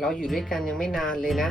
เราอยู่ด้วยกันยังไม่นานเลยนะ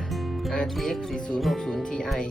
RTX 4060 Ti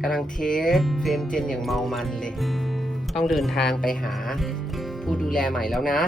กำลังเทสเฟรมเจนอย่างเมามันเลย ต้องเดินทางไปหาผู้ดูแลใหม่แล้วนะ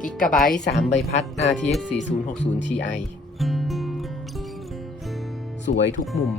กิกะไบต์3ใบพัด RTX 4060 Ti สวยทุกมุม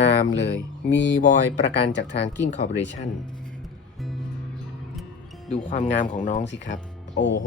งามๆเลย มีบอยประกันจากทางกิ้งคอร์ปอเรชั่น ดูความงามของน้องสิครับ โอ้โห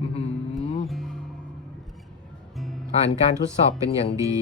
อืมอ่านการทดสอบเป็นอย่างดี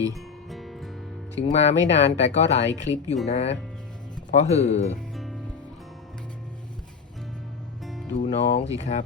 ถึงมาไม่นานแต่ก็หลายคลิปอยู่นะ เพราะเหอดูน้องสิครับ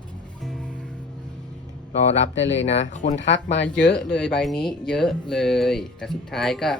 รอรับได้เลยนะ คนทักมาเยอะเลยใบนี้เยอะเลย แต่สุดท้ายก็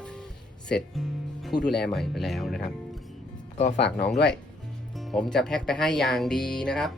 เสร็จผู้ดูแลใหม่ไปแล้วนะครับ ก็ฝากน้องด้วย ผมจะแพ็คไปให้อย่างดีนะครับ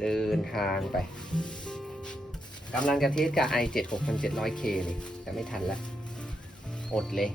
เดินทางไปกำลังจะเทสกับ i7 6700K เลยแต่ไม่ทันละอดเลย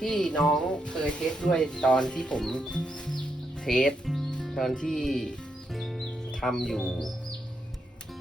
ที่น้องเคยเทสด้วยตอนที่ผมเทสตอนที่ ทำอยู่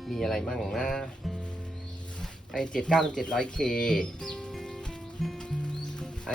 มีอะไรบ้างนะไอเจ็ดเก้าเจ็ดร้อยเคไอ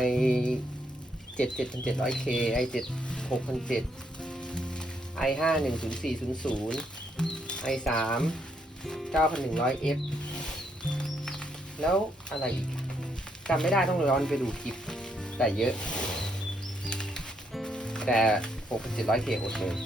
เจ็ดเจ็ดพันเจ็ดร้อยเคไอเจ็ดหกพันเจ็ดไอห้าหนึ่งศูนย์สี่ศูนย์ศูนย์ไอสามเก้าพันหนึ่งร้อยเอฟแล้วอะไรอีกจำไม่ได้ต้องร้อนไปดูคลิป แต่เยอะ แต่หกพันเจ็ดร้อยเคโอดเลย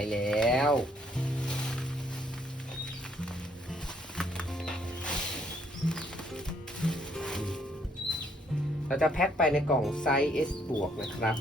ไปแล้ว เราจะแพ็คไปในกล่องไซส์ S บวกนะครับ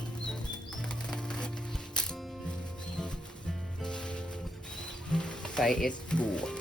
ไซส์ S บวก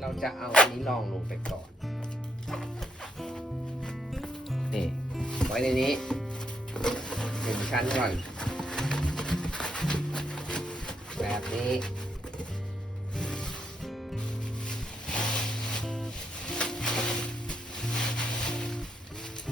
เราจะเอาอันนี้ลองลงไปก่อน ว้ในนี้หนึ่งชั้นก่อน แบบนี้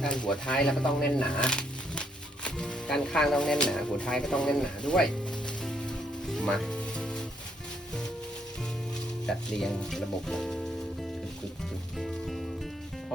ด้านหัวท้ายแล้วก็ต้องแน่นหนาด้านข้างต้องแน่นหนา หัวท้ายก็ต้องแน่นหนาด้วย มา จัดเรียงระบบเลยกึกๆๆ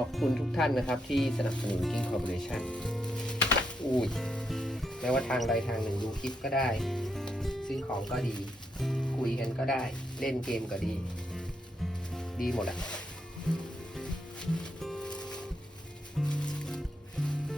ขอบคุณทุกท่านนะครับที่สนับสนุน King Corporation อุ้ยไม่ว่าทางใดทางหนึ่งดูคลิปก็ได้ ซื้อของก็ดี คุยกันก็ได้ เล่นเกมก็ดี ดีหมดอะ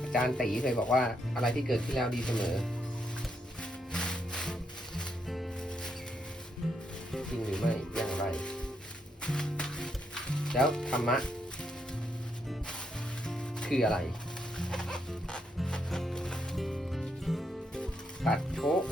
อาจารย์ตีเคยบอกว่าอะไรที่เกิดขึ้นแล้วดีเสมอ จริงหรือไม่อย่างไร แล้วธรรมะ คืออะไร ปัดโชะ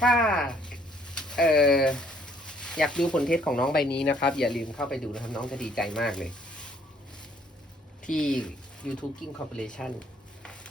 ถ้า เอออยากดูผลเทสของน้องใบนี้นะครับ อย่าลืมเข้าไปดูนะครับ น้องจะดีใจมากเลย ที่ YouTube King Corporation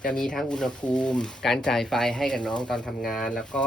จะมีทั้งอุณหภูมิ การจ่ายไฟให้กับน้องตอนทำงาน แล้วก็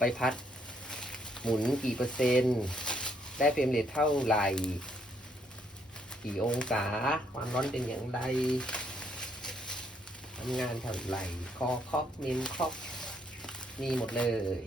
ใบพัด หมุนกี่เปอร์เซ็นต์ ได้เฟรมเรทเท่าไหร่ กี่องศา ความร้อนเป็นอย่างไรทำงานเท่าไหร่ คอคอกเมมคอกมีหมดเลย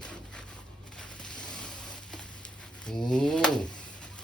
นี่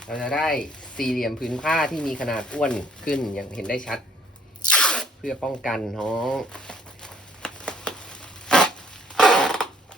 เราจะได้สี่เหลี่ยมผืนผ้าที่มีขนาดอ้วนขึ้นอย่างเห็นได้ชัด เพื่อป้องกันน้อง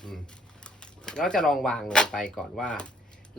อืม เราจะลองวางลงไปก่อนว่า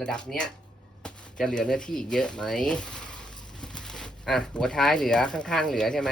ระดับเนี้ยจะเหลือเนื้อที่อีกเยอะไหมอะหัวท้ายเหลือข้างๆ เหลือใช่ไหม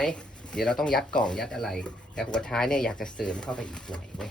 เดี๋ยวเราต้องยัดกล่องยัดอะไร แต่หัวท้ายเนี่ยอยากจะเสริมเข้าไปอีกหน่อยเว้ย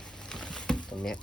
ตรงเนี้ย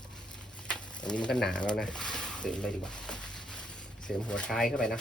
ตรงนี้มันก็หนาแล้วนะเสริมไปดีกว่า เสริมหัวท้ายเข้าไปนะ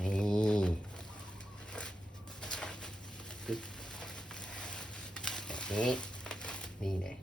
นี่ นี้ นี่เนี่ย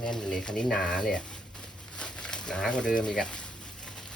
แน่นเลยคันนี้หนาเลยอะหนากว่าเดิมอีกอะ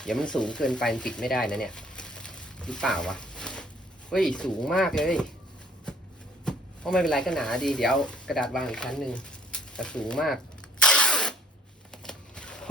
เดี๋ยวมันสูงเกินไปปิดไม่ได้นะเนี่ยหรือเปล่าวะเฮ้ยสูงมากเลยเพราะไม่เป็นไรก็หนาดีเดี๋ยวกระดาษวางอีกชั้นหนึ่งแต่สูงมาก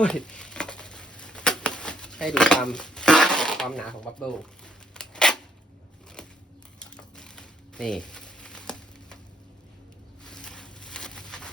ยให้ดูความความหนาของบับเบิลนี่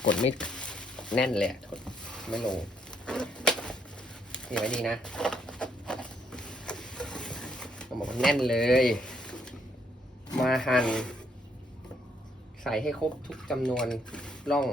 กดไม่แน่นเลยกดไม่ลงนี่ไว้ดีนะก็บอกว่าแน่นเลย มาหั่นใส่ให้ครบทุกจำนวนร่อง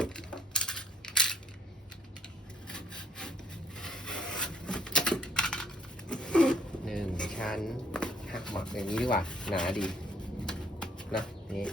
หนึ่ง ชั้นหักหมักอย่างนี้ดีกว่า หนาดี นะนี่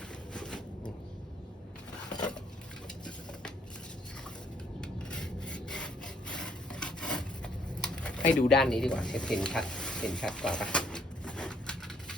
ให้ดูด้านนี้ดีกว่าเห็นชัดเห็นชัดกว่าปะ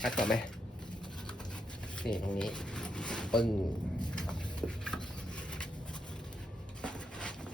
ชัดกว่าไหมนี่ตรงนี้ ปึ้ง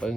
ปึ้ง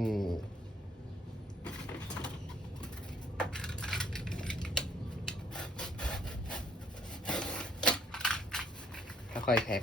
ค่อยแพ็ค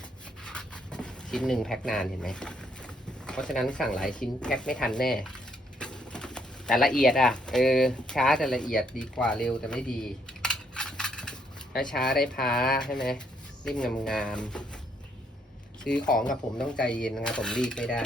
ชิ้นหนึ่งแพ็คนานเห็นไหม เพราะฉะนั้นสั่งหลายชิ้นแพ็คไม่ทันแน่ แต่ละเอียดอะ เออ ช้าแต่ละเอียดดีกว่าเร็วแต่ไม่ดีช้าช้าได้พ้าใช่ไหมรีบงามงามๆซื้อของกับผมต้องใจเย็นนะครับผมรีบไม่ได้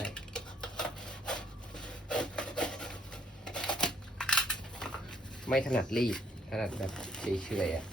ไม่ถนัดรีบถนัดแบบเฉยๆอะ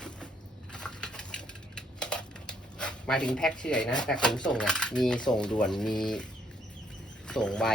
ห มาถึงแพ็คเฉยนะ แต่ขนส่งอะ มีส่งด่วนมีส่งไว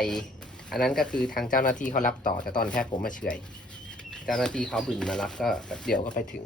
อันนั้นก็คือทางเจ้าหน้าที่เขารับต่อแต่ตอนแพ็คผมมาเฉยเจ้าหน้าที่เขาบึนมารับก็แบบเดียวก็ไปถึง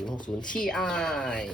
4060ที่อาย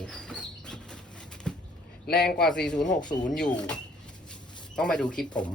แรงกว่า 4060 อยู่ ต้องมาดูคลิปผม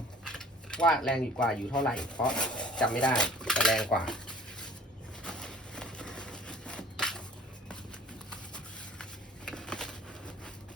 ว่าแรงกว่าอยู่เท่าไหร่ เพราะจำไม่ได้แต่แรงกว่า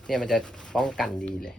เนี่ยมันจะป้องกันดีเลย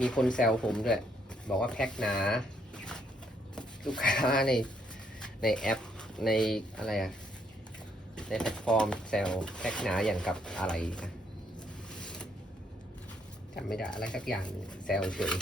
มีคนแซวผมด้วย บอกว่าแพ็คหนา ลูกค้าในในแอปในอะไรอะ ในแพลตฟอร์มแซลแพ็กหนาอย่างกับอะไรนะจำไม่ได้อะไรสักอย่างหนึ่งแซลเฉย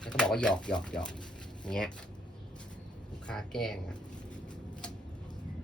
แล้วก็บอกว่าหยอกหยอกหยอกเงี้ยลูกค้าแกล้งอะ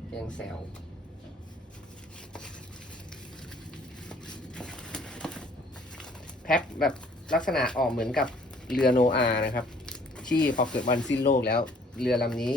แกล้งแซวแพ็คแบบลักษณะออกเหมือนกับเรือโนอาห์นะครับ ที่พอเกิดวันสิ้นโลกแล้ว เรือลำนี้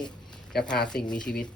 จะพาสิ่งมีชีวิต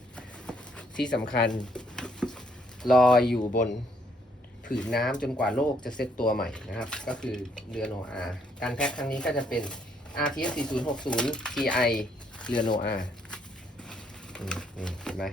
ที่สำคัญลอยอยู่บนผืนน้ำจนกว่าโลกจะเซตตัวใหม่นะครับ ก็คือเรือโนอาการแพ็คครั้งนี้ก็จะเป็น RTS 4060 TI เรือโนอาห์อืมนี่เห็นไหม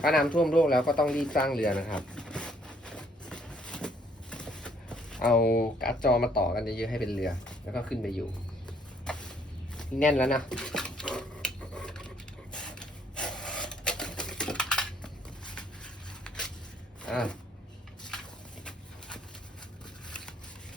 ถ้าน้ำท่วมโลกแล้วก็ต้องรีบสร้างเรือนะครับ เอาการ์ดจอมาต่อกันเยอะๆให้เป็นเรือ แล้วก็ขึ้นไปอยู่ แน่นแล้วนะ อะ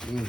อืม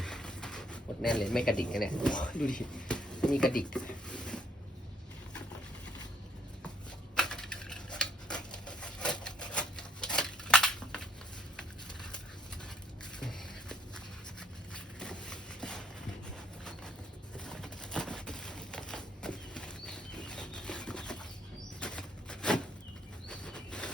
หมดแน่นเลยไม่กระดิกนะเนี่ยดูดิมีกระดิก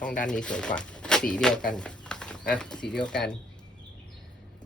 ต้องด้านนี้สวยกว่า สีเดียวกันอะสีเดียวกัน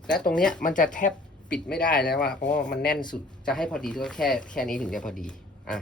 และตรงเนี้ยมันจะแทบปิดไม่ได้แล้วอะเพราะว่ามันแน่นสุดจะให้พอดีก็แค่แค่นี้ถึงจะพอดีอะ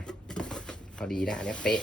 พอดีนะอันนี้เป๊ะ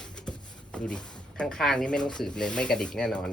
ดูดิข้างๆ นี่ไม่ต้องสืบเลยไม่กระดิกแน่นอน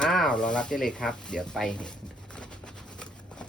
อ้าวรอรับได้เลยครับ เดี๋ยวไป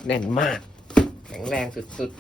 แน่นมาก แข็งแรงสุดๆ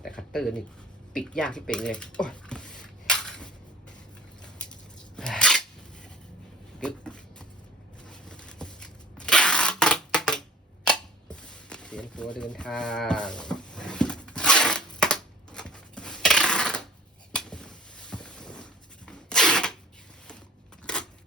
แต่คัตเตอร์นี่ ปิดยากที่เป่งเลยโอ้ย รียมตัวเดินทาง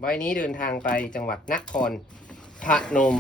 ใบนี้เดินทางไปจังหวัดนครพนม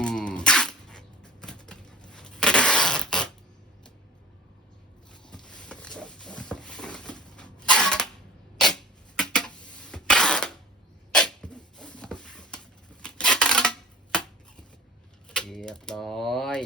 เรียบร้อย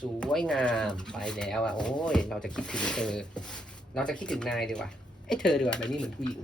สวยงามไปแล้วอะ โอ้ย เราจะคิดถึงเธอ เราจะคิดถึงนายดีกว่าไอ้เธอดีกว่าแบบนี้เหมือนผู้หญิง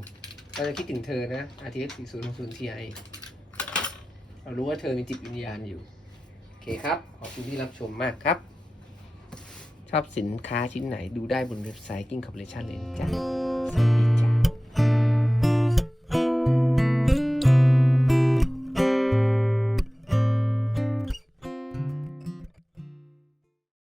เราจะคิดถึงเธอนะ RTX 4060 Ti เรารู้ว่าเธอมีจิตวิญญาณอยู่ โอเคครับ ขอบคุณที่รับชมมากครับ ชอบสินค้าชิ้นไหนดูได้บนเว็บไซต์ King Corporation เลยจ้า